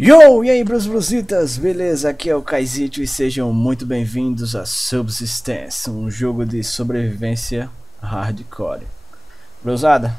Yo, e aí, Bros Brositas, beleza? Aqui é o Kaizito e sejam muito bem-vindos a Subsistence, um jogo de sobrevivência hardcore. Brosada,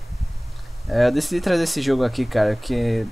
é, eu decidi trazer esse jogo aqui, cara, que,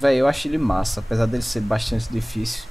velho, eu acho ele massa, apesar dele ser bastante difícil.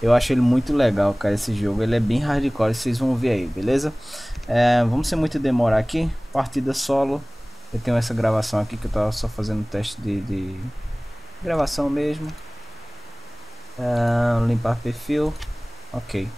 Eu acho ele muito legal, cara, esse jogo, ele é bem hardcore, vocês vão ver aí, beleza? É, vamos sem muito demorar aqui, partida solo. Eu tenho essa gravação aqui que eu tava só fazendo teste de, de gravação mesmo. Uh, limpar perfil. Ok.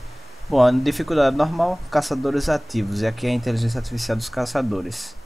Bom, dificuldade normal, caçadores ativos. E aqui é a inteligência artificial dos caçadores.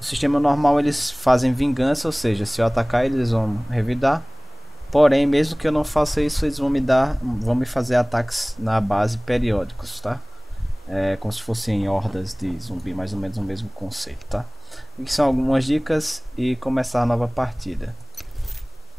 O sistema normal eles fazem vingança, ou seja, se eu atacar eles vão revidar. Porém, mesmo que eu não faça isso, eles vão me dar, vão me fazer ataques na base periódicos, tá? É como se fossem hordas de zumbi, mais ou menos o mesmo conceito, tá? Aqui são algumas dicas e começar a nova partida.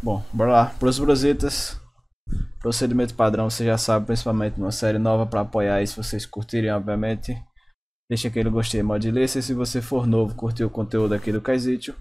Bom, bora lá, pros brosetas. Procedimento padrão, você já sabe, principalmente numa série nova para apoiar aí, se vocês curtirem, obviamente. Deixa aquele gostei, mod ler. Se você for novo, curtiu o conteúdo aqui do Kaizitio,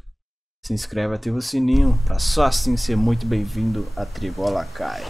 se inscreve, ativa o sininho, para só assim ser muito bem-vindo à tribo Alakai.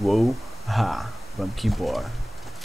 Uou, ha, vamos que embora.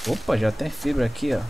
Opa, já tem fibra aqui, ó.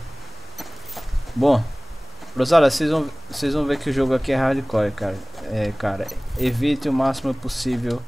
Bom, Rosada, vocês vão, vão ver que o jogo aqui é hardcore, cara. É, cara, evite o máximo possível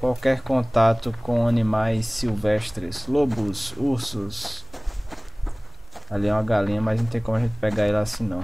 qualquer contato com animais silvestres, lobos, ursos. Ali é uma galinha, mas não tem como a gente pegar ele assim não.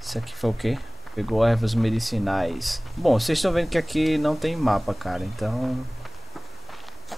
Isso aqui foi o que? Pegou ervas medicinais. Bom, vocês estão vendo que aqui não tem mapa, cara. Então...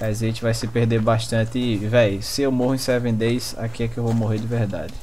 A gente vai se perder bastante. E, véi, se eu morro em 7 days, aqui é que eu vou morrer de verdade.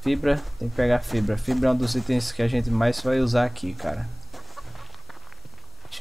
Fibra, tem que pegar fibra. Fibra é um dos itens que a gente mais vai usar aqui, cara.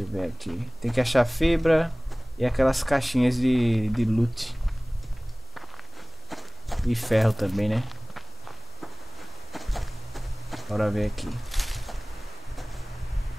Eu ver aqui. Tem que achar fibra e aquelas caixinhas de, de loot. E ferro também, né? Bora ver aqui.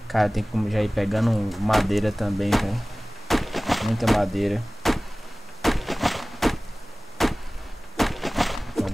Cara, tem como já ir pegando madeira também, velho. Muita madeira.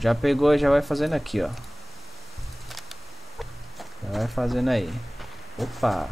já pegou e já vai fazendo aqui, ó. Já vai fazendo aí. Opa.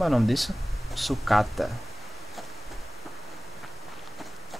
Como é o nome disso? Sucata.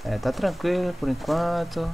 É, tá tranquilo por enquanto.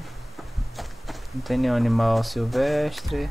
Não tem nenhum animal silvestre.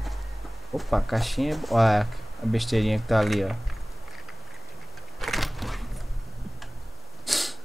Opa, caixinha. Olha a besteirinha que tá ali, ó.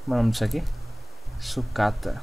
Como é o nome disso aqui? Sucata.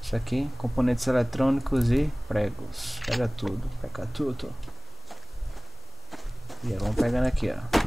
Isso aqui, componentes eletrônicos e pregos. Pega tudo, pega tudo. E vamos pegando aqui, ó.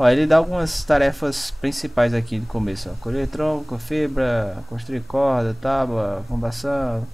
Ó, ele dá algumas tarefas principais aqui no começo, ó. Colher tronco, fibra, construir corda, tábua, fundação.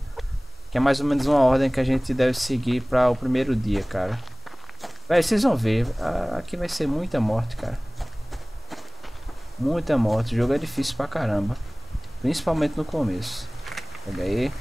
Que é mais ou menos uma ordem que a gente deve seguir para o primeiro dia, cara. Véi, vocês vão ver, aqui vai ser muita morte, cara. Muita morte, o jogo é difícil pra caramba. Principalmente no começo. Pega aí.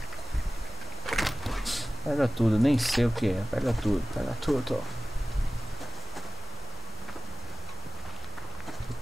Pega tudo, nem sei o que é. Pega tudo, pega tudo, ó.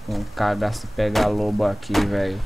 Um cagaço pegar lobo aqui, velho.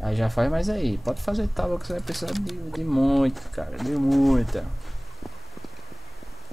Aí já faz mais aí. Pode fazer tábua que você vai precisar de, de muito, cara. De muita.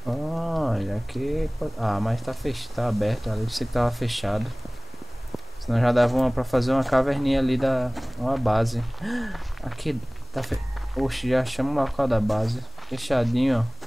Olha aqui. Ah, mas tá fechado, tá aberto ali. Você que tava fechado. Senão já dava uma pra fazer uma caverninha ali da. Uma base. Aqui tá fe... Oxe, já chama o local da base. Fechadinho, ó.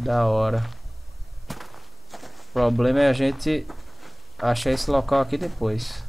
Da hora. O problema é a gente achar esse local aqui depois.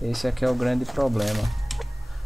Esse aqui é o grande problema.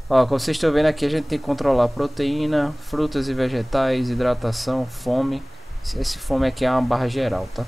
Ó, como vocês estão vendo aqui, a gente tem que controlar proteína, frutas e vegetais, hidratação, fome. Esse fome aqui é uma barra geral, tá?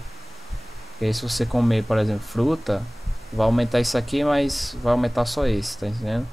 Porque se você comer, por exemplo, fruta, vai aumentar isso aqui, mas vai aumentar só esse, tá entendendo?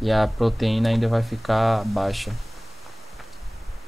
E a proteína ainda vai ficar baixa.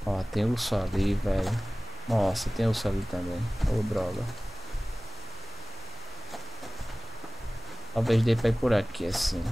Ó, tem urso ali, velho. Nossa, tem urso ali também. Ô, oh, droga. Talvez dê pra ir por aqui, assim.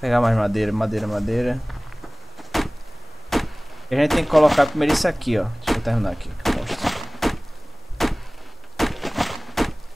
Pegar mais madeira, madeira, madeira. a gente tem que colocar primeiro isso aqui, ó. Deixa eu terminar aqui, que eu mostro.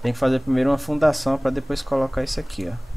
Tem que fazer primeiro uma fundação para depois colocar isso aqui, ó.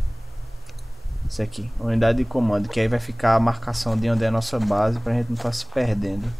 Isso aqui, unidade de comando, que aí vai ficar a marcação de onde é a nossa base pra gente não estar tá se perdendo.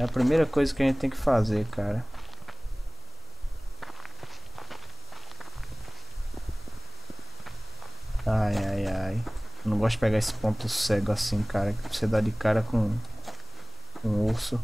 É a primeira coisa que a gente tem que fazer, cara. Ai, ai, ai. não gosto de pegar esse ponto cego assim, cara. Que você dá de cara com, com um urso.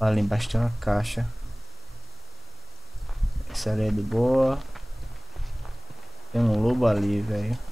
Ali embaixo tem uma caixa. Essa ali é de boa. Tem um lobo ali, velho.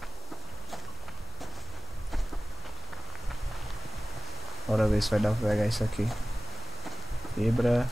Bora ver se vai dar pra pegar isso aqui. Fibra.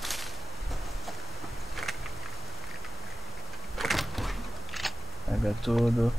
Pega tudo.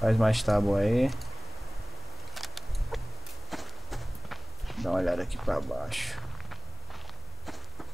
Faz mais tábua aí. Dá uma olhada aqui pra baixo.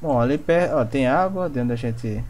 Bom, ali perto, ó, tem água dentro da gente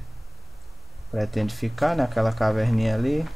pretende ficar naquela caverninha ali.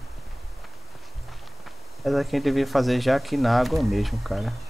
Essa aqui a gente devia fazer já aqui na água mesmo, cara.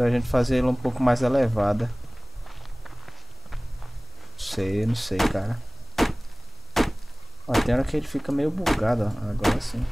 Só a gente fazer ela um pouco mais elevada. Não sei, não sei, cara. Ó, tem hora que ele fica meio bugado, ó. agora sim.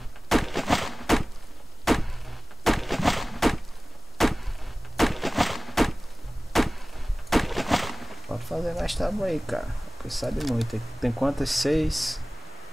fazer mais tábua aí, cara. Precisar de muito. Tem quantas? Seis.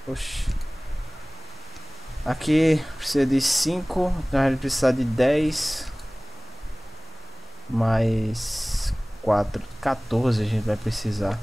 Oxi. Aqui precisa de 5. Então a gente precisa de 10. Mais 4. 14 a gente vai precisar.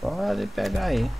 Pode pegar aí.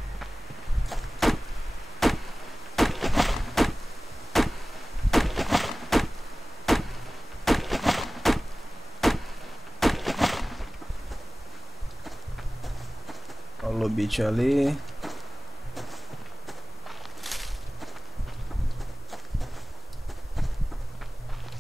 Lobit ali.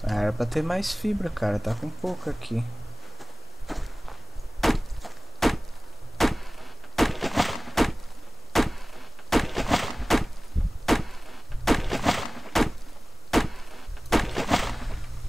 Ah, era pra ter mais fibra, cara. Tá com pouco aqui.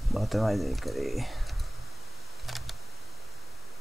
Bota mais aí, cadê?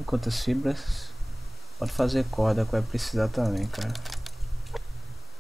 Quantas fibras? Pode fazer corda que vai precisar também, cara.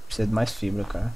Precisa de mais fibra, cara.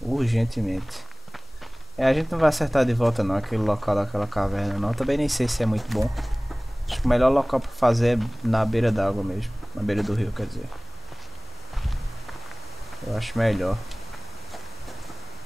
Urgentemente. É, a gente não vai acertar de volta não, aquele local daquela caverna não. Também nem sei se é muito bom. Acho que o melhor local pra fazer é na beira d'água mesmo. Na beira do rio, quer dizer. Eu acho melhor.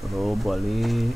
Lobo ali.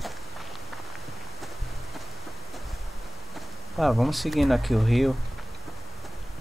Tá, vamos seguindo aqui o rio.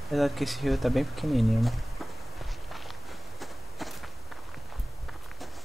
Apesar que esse rio tá bem pequenininho, né?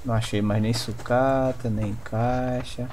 Não achei mais nem sucata, nem caixa.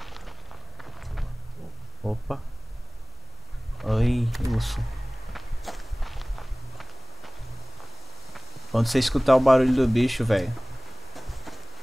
Opa. Oi, urso. Quando você escutar o barulho do bicho, velho.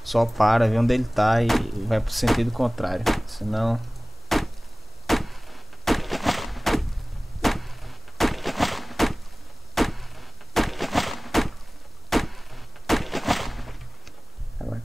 Só para, vê onde ele tá e vai pro sentido contrário. Senão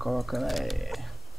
colocando. É.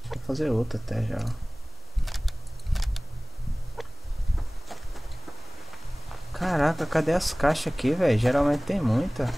Vou fazer outra até já. Caraca, cadê as caixas aqui, velho? Geralmente tem muita.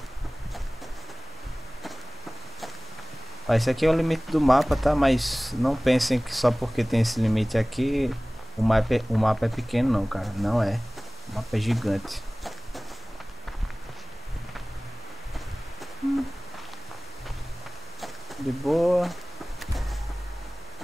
Ó, esse aqui é o limite do mapa, tá? Mas não pensem que só porque tem esse limite aqui o mapa, é, o mapa é pequeno não, cara. Não é. O mapa é gigante. De boa.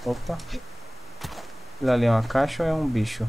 Opa. Aquilo ali é uma caixa ou é um bicho?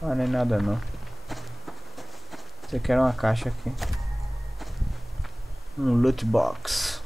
Ah, nem nada não. Você quer uma caixa aqui. Um loot box.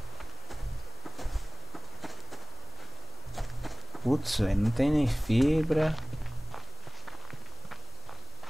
Putz, velho, não tem nem fibra.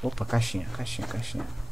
Opa, caixinha, caixinha, caixinha.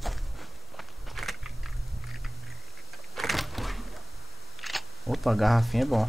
Opa, garrafinha é bom.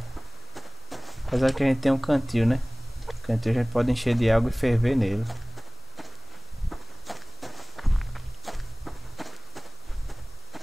Apesar que a gente tem um cantil, né? O cantil a gente pode encher de água e ferver nele.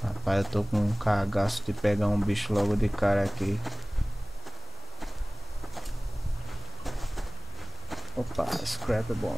Rapaz, eu tô com um cagaço de pegar um bicho logo de cara aqui. Opa, scrap é bom.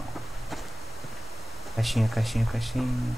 Caixinha, caixinha, caixinha.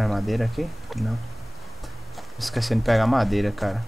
Vai madeira aqui? Não. Esquecendo de pegar madeira, cara.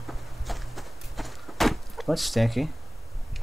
Quantos tem aqui?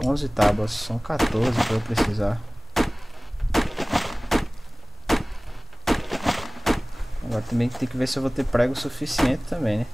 11 tábuas. São 14 pra eu precisar. Agora também tem que ver se eu vou ter prego suficiente também, né?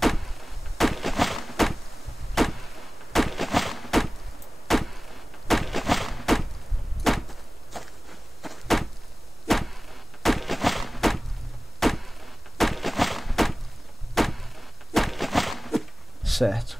Certo.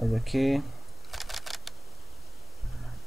Olha aqui.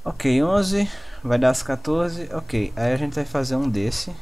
Ok, 11. Vai dar as 14. Ok, aí a gente vai fazer um desse.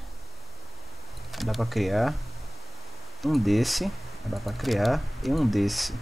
Dá pra criar. Um desse. Dá pra criar. E um desse.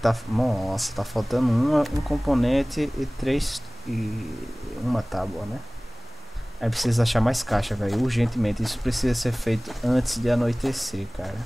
Tá, nossa, tá faltando uma, um componente e três... E uma tábua, né? Aí precisa achar mais caixa, velho. Urgentemente. Isso precisa ser feito antes de anoitecer, cara.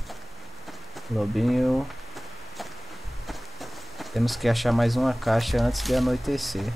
Lobinho... Temos que achar mais uma caixa antes de anoitecer.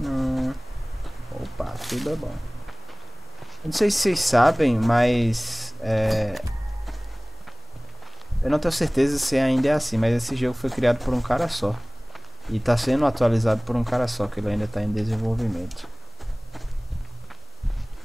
Hum. Opa, tudo é bom. Não sei se vocês sabem, mas... É... Eu não tenho certeza se ainda é assim, mas esse jogo foi criado por um cara só. E está sendo atualizado por um cara só, que ele ainda está em desenvolvimento.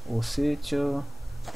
O sítio...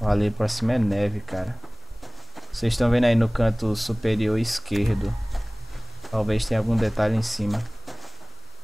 Ali pra cima é neve, cara. Vocês estão vendo aí no canto superior esquerdo. Talvez tenha algum detalhe em cima.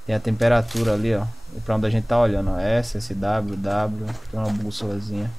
Tem a temperatura ali, ó. E pra onde a gente tá olhando, ó. S, S, W, W. Tem uma bússolazinha.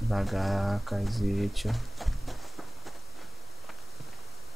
Devagar, caizete.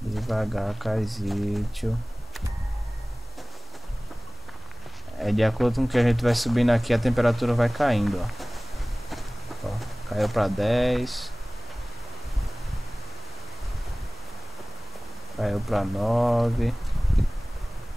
Devagar, caizete. É de acordo com que a gente vai subindo aqui, a temperatura vai caindo, ó. Caiu pra 10. Caiu pra 9.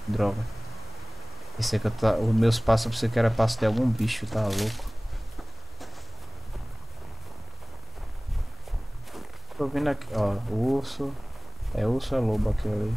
Droga. Esse aqui tá. Os meus passos eu pensei que era passo de algum bicho, tá louco. Tô vendo aqui, ó, urso. É urso ou é lobo aquilo ali?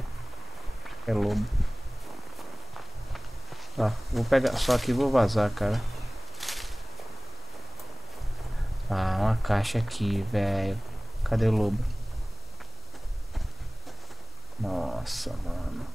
É lobo. Tá, vou pegar. Só aqui vou vazar, cara. Ah, uma caixa aqui, velho. Cadê o lobo? Nossa, mano.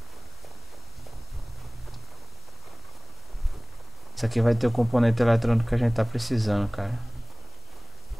Isso aqui vai ter o componente eletrônico que a gente tá precisando, cara.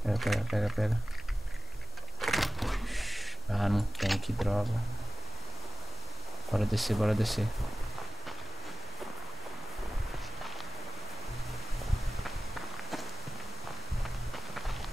Pega, pega, pega, pega. Ah, não tem, que droga. Bora descer, bora descer.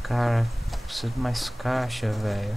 Cara, preciso de mais caixa, velho.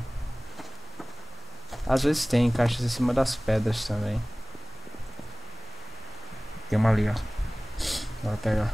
Às vezes tem caixas em cima das pedras também. Tem uma ali, ó. Bora pegar.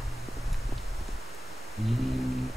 E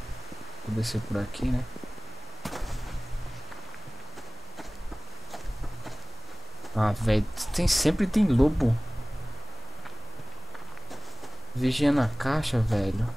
vou descer por aqui, né? Ah, velho, tem sempre tem lobo. Vigiando a caixa, velho.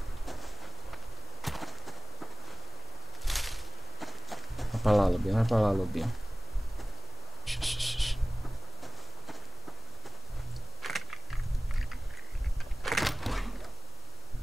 Pra lá, Lobinho. Vai pra lá, Lobinho.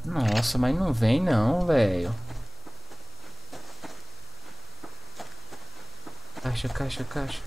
Nossa, mas não vem não, velho. Caixa, caixa, caixa.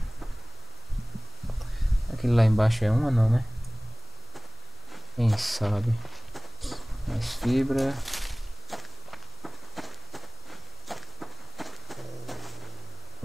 Aquele lá embaixo é uma não, né? Quem sabe? Mais fibra.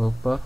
Opa.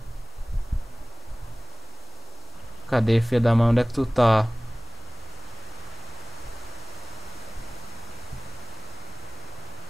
Cadê, filha da mãe? Onde é que tu tá?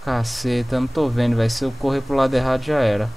Caceta, não tô vendo, vai Se eu correr pro lado errado já era.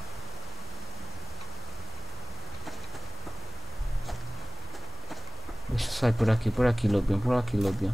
Deixa eu sair por aqui, por aqui, Lobinho, por aqui, Lobinho.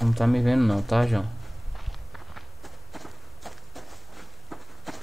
Não tá me vendo não, tá, João?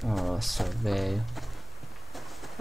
Nossa, velho.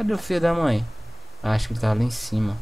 Cadê o filho da mãe? Acho que ele tá lá em cima.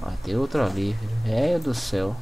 Ah, tem outro ali. Velho do céu.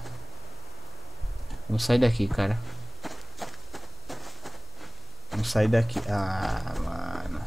Vamos sair daqui, cara. Vamos sair daqui. Ah, mano.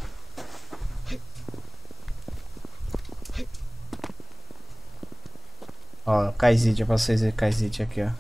Ó, Kaizidia pra vocês verem Kaizidia aqui, ó.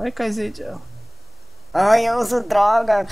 Olha Kaizidia. Ai, eu uso droga.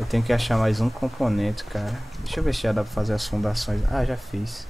Eu tenho que achar mais um componente, cara. Deixa eu ver se já dá pra fazer as fundações. Ah, já fiz.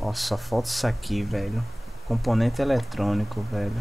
Ó, só falta isso aqui, velho. Componente eletrônico, velho.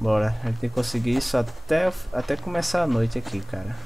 Bora, a gente tem que conseguir isso até, até começar a noite aqui, cara.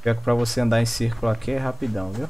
Pior que pra você andar em círculo aqui é rapidão, viu?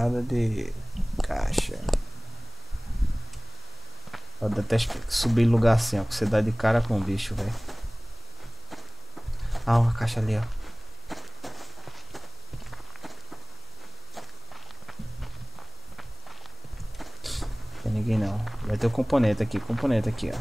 Nada de caixa. Eu detesto subir lugar assim, ó. Que você dá de cara com o bicho, velho. Ah, uma caixa ali, ó. Tem ninguém não. Vai ter o um componente aqui, componente aqui, ó.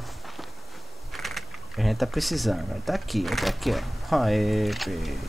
A gente tá precisando, vai tá aqui, tá aqui, ó. Aê, filho.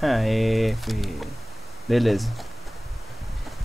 Aê, filho. Beleza.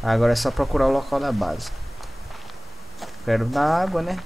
Agora é só procurar o local da base. Quero dar água, né?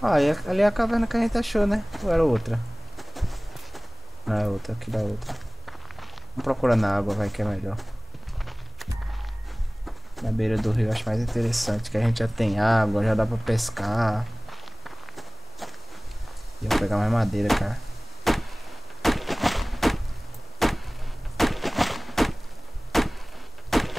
Ah, ali é a caverna que a gente achou, né? Ou era outra? Não, é outra, aqui da outra. Vamos procurar na água, vai que é melhor. Na beira do rio acho mais interessante, que a gente já tem água, já dá pra pescar. E vou pegar mais madeira, cara.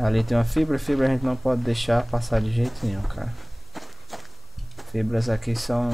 Ali tem uma fibra, fibra a gente não pode deixar passar de jeito nenhum, cara. Fibras aqui são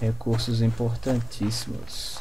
recursos importantíssimos.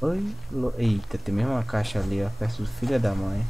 Oi, eita, tem mesmo uma caixa ali, ó, perto do filho da mãe.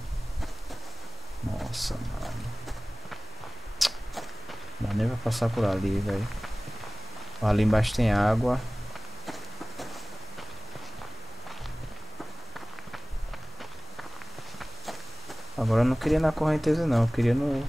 Nossa, mano. Não dá nem pra passar por ali, velho. Ali embaixo tem água. Agora eu não queria na correnteza não, eu queria no...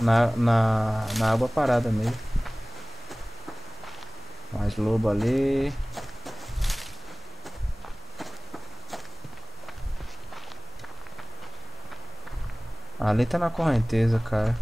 Na, na, na água parada mesmo. Mais lobo ali. Ali tá na correnteza, cara.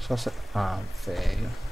Só se... Ah, velho.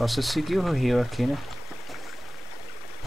Eu seguir o rio aqui, né?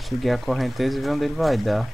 Seguir a correnteza e ver onde ele vai dar.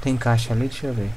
Tem caixa ali? Deixa eu ver.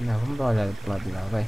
Não, vamos dar uma olhada pro lado de lá, vai.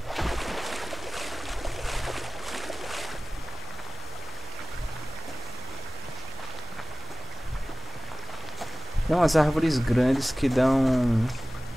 Tem umas árvores grandes que dão...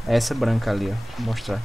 Essa branca ali, ó. Vou mostrar.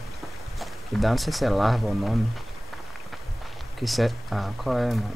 Que dá, não sei se é larva o nome. Que serve... Ah, qual é, mano?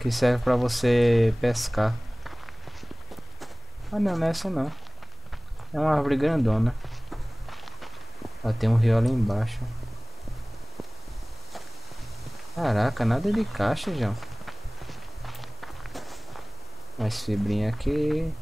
Que serve pra você pescar. Ah não, não é essa não. É uma árvore grandona. Ó, tem um rio ali embaixo. Caraca, nada de caixa, João. Mais fibrinha aqui.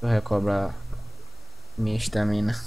Vou recobrar minha estamina.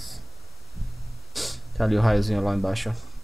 Tá ali o raiozinho lá embaixo, ó.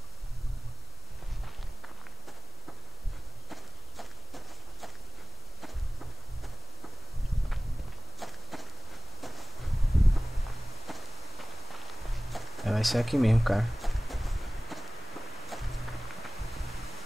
Vai ser aqui mesmo, cara.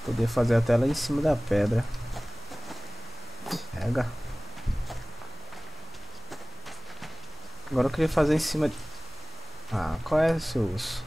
Poder fazer a tela em cima da pedra. Pega. Agora eu queria fazer em cima de... Ah, qual é o seu uso?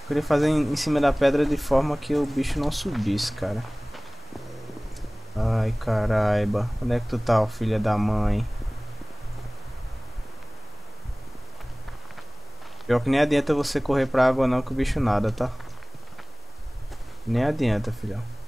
Eu queria fazer em, em cima da pedra de forma que o bicho não subisse, cara. Ai, caraiba. Onde é que tu tá, filha da mãe? Pior que nem adianta você correr pra água não que o bicho nada, tá? Nem adianta, filhão.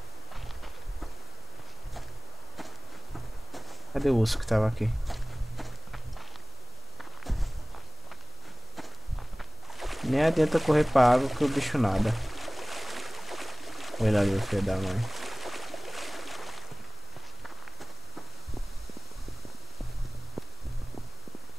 Cadê o urso que tava aqui? Nem adianta correr pra água que o bicho nada. Olha ali o filho da mãe.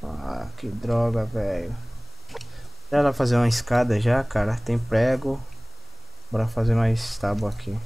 Ah, que droga, velho. Dá pra fazer uma escada já, cara. Tem prego. Bora fazer mais tábua aqui.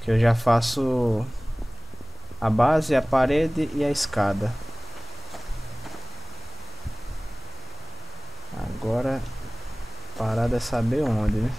Que eu já faço a base, a parede e a escada. Agora, parada é saber onde, né?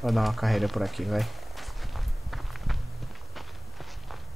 Vou dar uma carreira por aqui, vai.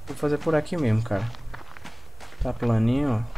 Vou fazer por aqui mesmo, cara. Tá planinho, ó.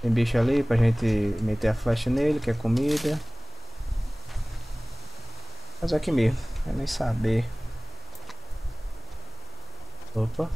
Tem bicho ali pra gente meter a flecha nele, que é comida. Mas aqui mesmo, é nem saber. Opa.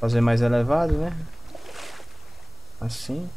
Fazer mais elevado, né? Assim.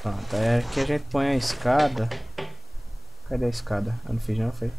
Pronto, aí aqui a gente põe a escada. Cadê a escada? Eu não fiz não, foi?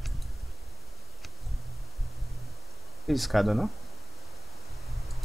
Fiz escada não?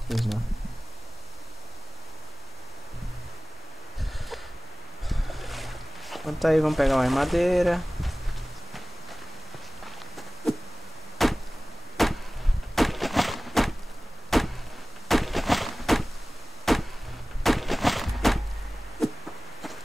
Fiz não. Enquanto aí, vamos pegar mais madeira.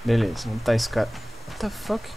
Beleza, vamos tá esse cara. What the fuck?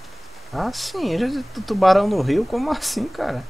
Ah, sim, eu já vi tubarão no rio? Como assim, cara?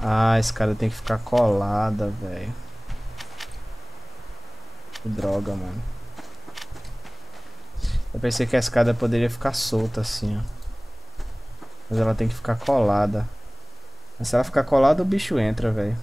Ah, esse cara tem que ficar colada, velho. Que droga, mano. Pensei que a escada poderia ficar solta assim, ó. Mas ela tem que ficar colada. Mas se ela ficar colada, o bicho entra, velho.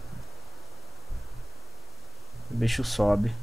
O bicho sobe.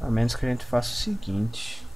A menos que a gente faça o seguinte.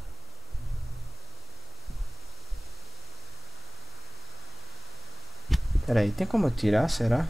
Pera aí, tem como eu tirar, será?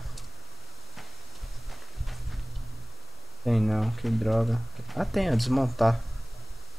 Tem não, que droga. Ah, tem, a desmontar.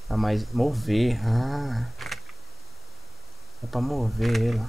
Ah, mas mover. Ah. É pra mover ela.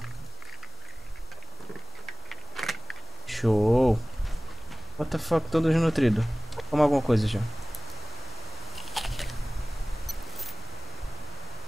Show. What the fuck, todo desnutrido. Toma alguma coisa já.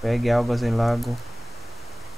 Pegue algas em lago.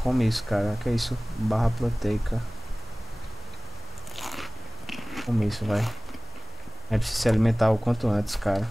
Come isso, cara. Que é isso? Barra proteica. Come isso, vai. É preciso se alimentar o quanto antes, cara.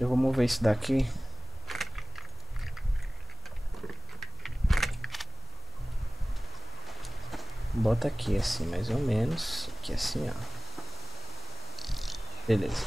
Eu vou mover isso daqui. Bota aqui assim, mais ou menos. Aqui assim, ó. Beleza.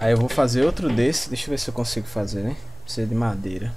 Aí eu vou fazer outro desse. Deixa eu ver se eu consigo fazer, né? Precisa de madeira.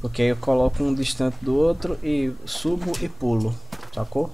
Porque aí eu coloco um distante do outro e subo e pulo. Sacou?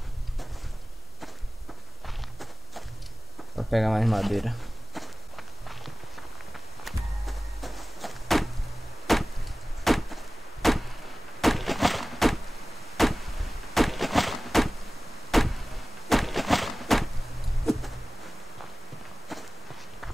Vou pegar mais madeira.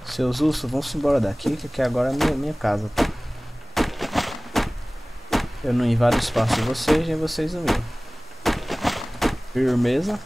Seus ursos, vão-se embora daqui, que aqui agora é minha, minha casa, tá? Eu não invado o espaço de vocês, nem vocês o meu. Firmeza.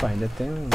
Opa, ainda tem um...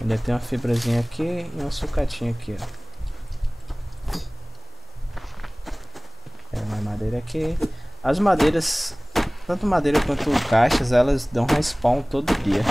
Ainda tem uma fibrazinha aqui e uma sucatinha aqui, ó. Pega mais madeira aqui. As madeiras, tanto madeira quanto caixas, elas dão respawn todo dia.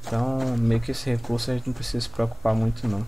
Então, meio que esse recurso a gente não precisa se preocupar muito não.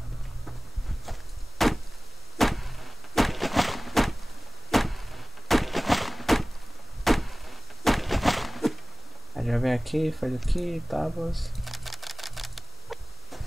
Já vem aqui, faz aqui, tábuas.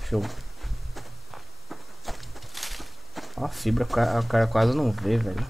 Show. Ó, a fibra, o cara, quase não vê, velho.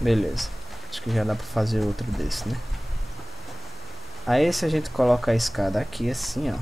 Beleza. Acho que já dá pra fazer outro desse, né? Aí se a gente coloca a escada aqui assim, ó.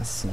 Assim.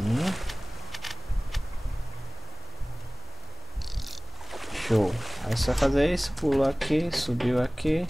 Show. Aí só fazer isso, pulou aqui, subiu aqui.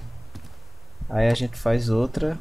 Aí a gente faz outra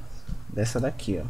dessa daqui,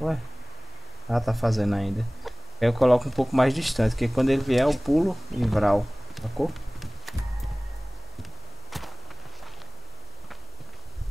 ó. Ué. Ah, tá fazendo ainda. Aí eu coloco um pouco mais distante, porque quando ele vier eu pulo e vral. Sacou?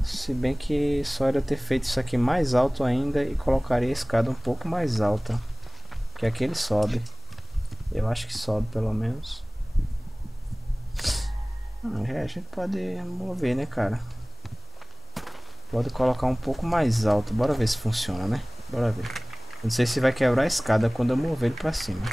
Se bem que só era ter feito isso aqui mais alto ainda e colocaria a escada um pouco mais alta. Que aqui ele sobe. Eu acho que sobe pelo menos. É, a gente pode mover, né, cara? Pode colocar um pouco mais alto. Bora ver se funciona, né? Bora ver. Não sei se vai quebrar a escada quando eu mover ele pra cima.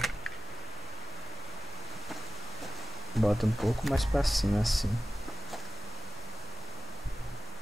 Bota um pouco mais pra cima, assim.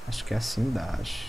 Acho que assim dá, acho.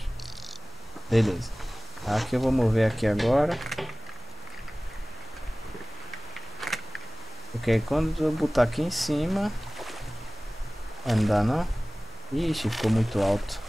Beleza. Aqui eu vou mover aqui agora. Porque quando eu botar aqui em cima... Dá não? Ixi, ficou muito alto.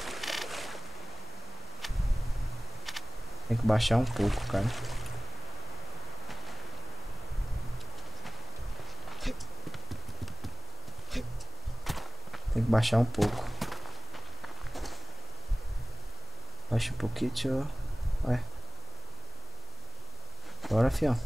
Tem que baixar um pouco, cara. Tem que baixar um pouco. Baixa um pouquinho. Ué. Bora, fião.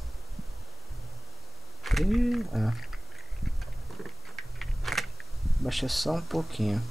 E... Ah. Baixa só um pouquinho.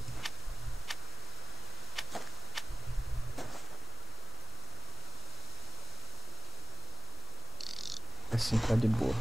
Assim tá de boa.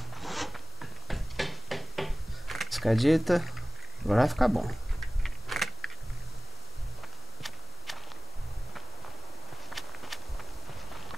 Escadita. Agora vai ficar bom.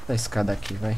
Da escada aqui, vai.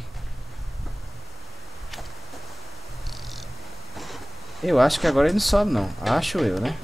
Eu acho que agora ele não sobe não. Acho eu, né?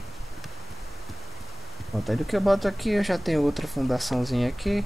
Pronto, aí do que eu boto aqui, eu já tenho outra fundaçãozinha aqui.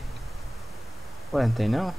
Ué, não tem não?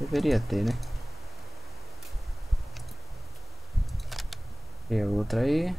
Deveria ter, né? E a outra aí.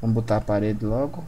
Vamos botar a parede logo.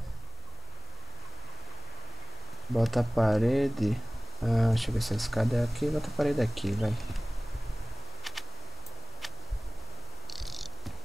Bota a parede. Ah, deixa eu ver se a escada é aqui. Bota a parede aqui, vai.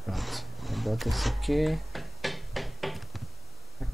Pronto. Bota esse aqui.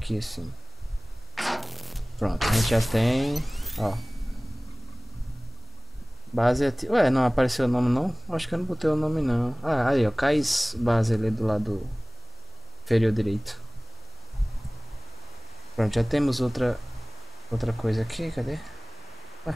Aqui assim. Pronto, a gente já tem. Ó. Base ativa. Ué, não apareceu o nome não? Acho que eu não botei o nome não. Ah, aí ó, Cais base ali do lado inferior direito. Pronto, já temos outra outra coisa aqui, cadê? Ué.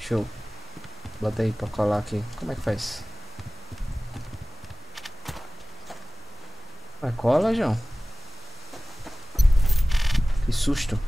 Show. Bota aí pra colar aqui. Como é que faz? Vai, cola, João. Que susto.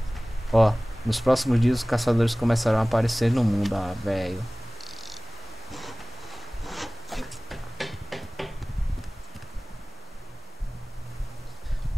Ó. Nos próximos dias os caçadores começarão a aparecer no mundo, ah, velho.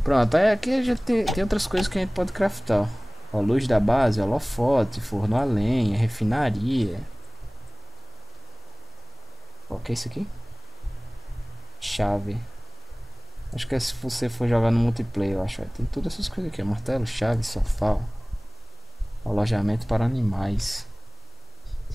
Pronto, aí aqui a gente tem, tem, outras coisas que a gente pode craftar. Ó, luz da base, holofote, forno a lenha, refinaria. Ó, o que é isso aqui? Chave. Acho que é se você for jogar no multiplayer, eu acho. Tem todas essas coisas aqui. Martelo, chave, sofá. Ó. Alojamento para animais.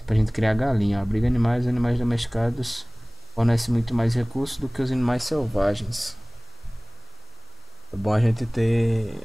Para a gente criar galinha. Abriga animais, animais domesticados fornece muito mais recursos do que os animais selvagens. É bom a gente ter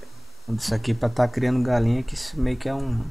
isso aqui para estar tá criando galinha que isso meio que é um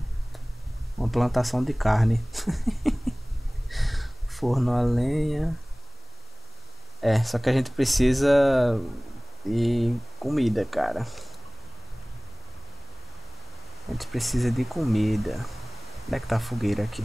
uma plantação de carne. Forno a lenha. É, só que a gente precisa de comida, cara. A gente precisa de comida. Onde é que tá a fogueira aqui?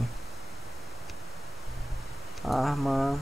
Arma.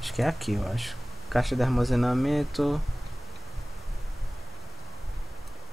Acho que é aqui, eu acho. Caixa de armazenamento.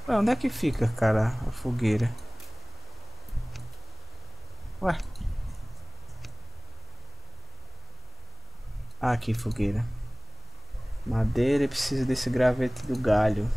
Ué, onde é que fica, cara, a fogueira? Ué. Ah, aqui, fogueira. Madeira e precisa desse gravete do galho.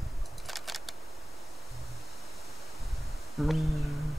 Hum.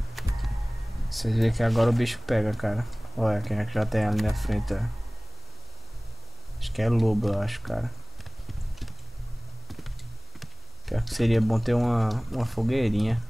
Vocês veem que agora o bicho pega, cara. Olha quem é que já tem ali na frente, ó. Acho que é lobo, eu acho, cara. Pior que seria bom ter uma, uma fogueirinha.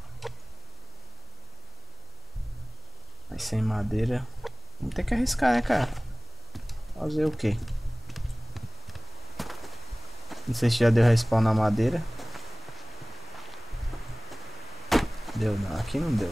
Mas sem madeira. Vamos ter que arriscar, né, cara? Fazer o quê? Não sei se já deu respawn na madeira. Deu não, aqui não deu.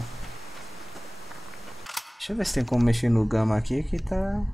Deixa eu ver se tem como mexer no gama aqui que tá.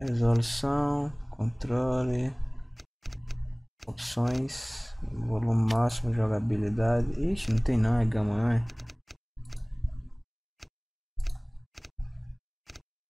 Resolução, controle, opções, volume máximo, jogabilidade. Ixi, não tem não, é gama não é.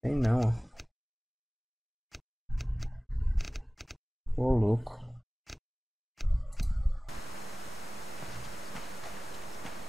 Tem não, ó. Ô louco.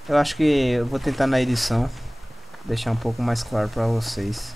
Eu acho que eu vou tentar na edição deixar um pouco mais claro para vocês.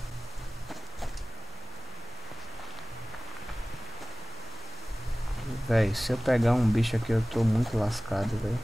Véi, se eu pegar um bicho aqui eu tô muito lascado, velho.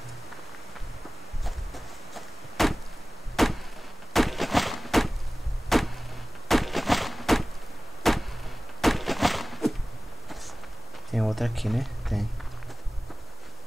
Tem outra aqui, né? Tem.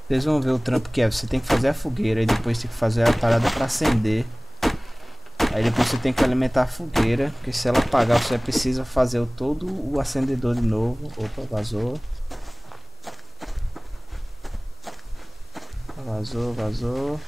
Vocês vão ver o trampo que é. Você tem que fazer a fogueira e depois tem que fazer a parada para acender. Aí depois você tem que alimentar a fogueira, porque se ela apagar você precisa fazer todo o acendedor de novo. Opa, vazou. Vazou, vazou.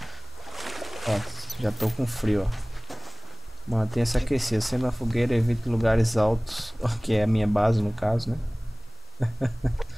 Ó, já tô com frio, ó. Mantenha-se aquecido. Sendo a fogueira, evite lugares altos, que é a minha base no caso, né?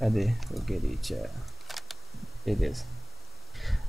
Cadê? Fogueirite, Beleza.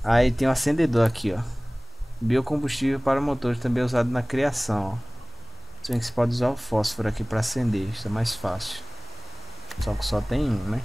Aí tem o um acendedor aqui, ó. Biocombustível para motores também é usado na criação. Ó. Você pode usar o fósforo aqui para acender, isso é mais fácil. Só que só tem um, né?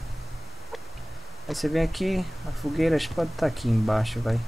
Aí você vem aqui, a fogueira que pode estar tá aqui embaixo, vai.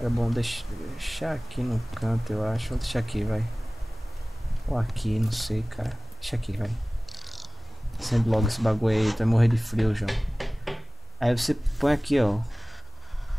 É bom deixar aqui no canto, eu acho. Vou deixar aqui, vai. Ou aqui, não sei, cara. Deixa aqui, vai. Acende logo esse bagulho aí, tu vai morrer de frio, João. Aí você põe aqui, ó.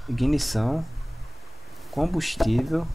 Ignição. Combustível.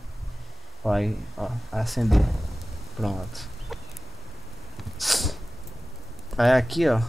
Vai, ó, acender. Pronto. Aí aqui, ó.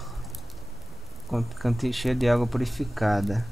Cantinho cheio de água purificada.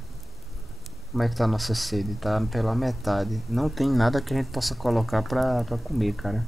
Como é que tá a nossa sede? Tá pela metade. Não tem nada que a gente possa colocar pra, pra comer, cara.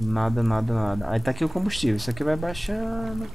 Nada, nada, nada. Aí tá aqui o combustível. Isso aqui vai baixando.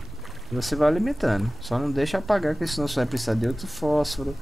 E você vai alimentando. Só não deixa apagar, porque senão você vai precisar de outro fósforo.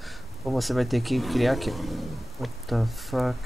Ou você vai ter que criar aqui. What the fuck?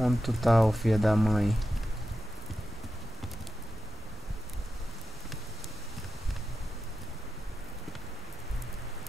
Onde tu tá, o filho da mãe?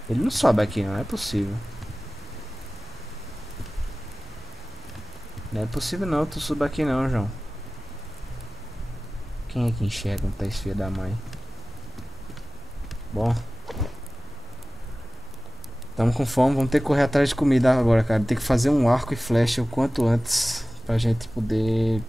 Ele não sobe aqui, não é possível. Não é possível não, tu suba aqui não, João. Quem é que enxerga um tá filho da mãe? Bom. Tamo com fome, vamos ter que correr atrás de comida agora, cara. Tem que fazer um arco e flecha o quanto antes. Pra gente poder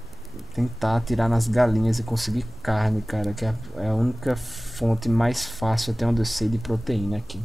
tentar tirar nas galinhas e conseguir carne, cara. Que é a única fonte mais fácil até onde eu sei de proteína aqui.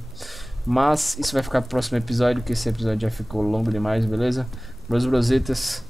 Mas isso vai ficar pro próximo episódio, que esse episódio já ficou longo demais, beleza? Meus brosetas,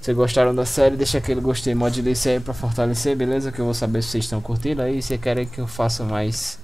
se gostaram da série, deixa aquele gostei, mod desse aí pra fortalecer, beleza? Que eu vou saber se vocês estão curtindo aí, se querem que eu faça mais,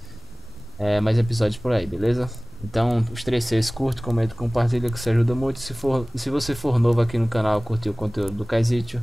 é, mais episódios por aí, beleza? Então, os três seis curte, comenta, compartilha que isso ajuda muito. Se, for, se você for novo aqui no canal, curtiu o conteúdo do Kaizitio,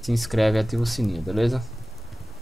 se inscreve e ativa o sininho, beleza?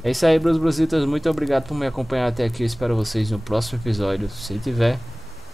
É isso aí, bros, brositas. Muito obrigado por me acompanhar até aqui. Eu espero vocês no próximo episódio, se tiver,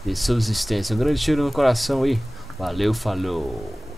de subsistência. Um grande tiro no coração e valeu, falou!